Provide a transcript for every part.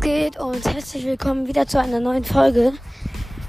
geht und herzlich willkommen wieder zu einer neuen Folge.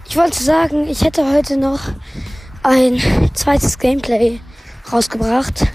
Ich wollte sagen, ich hätte heute noch ein zweites Gameplay rausgebracht,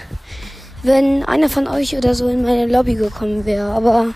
wenn einer von euch oder so in meine Lobby gekommen wäre. Aber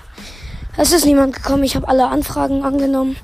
es ist niemand gekommen. Ich habe alle Anfragen angenommen.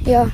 Ja.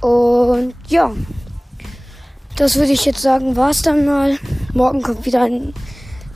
Und ja. Das würde ich jetzt sagen, war es dann mal. Morgen kommt wieder ein,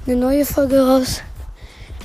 eine neue Folge raus.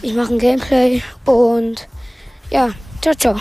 Ich mache ein Gameplay und ja, ciao, ciao.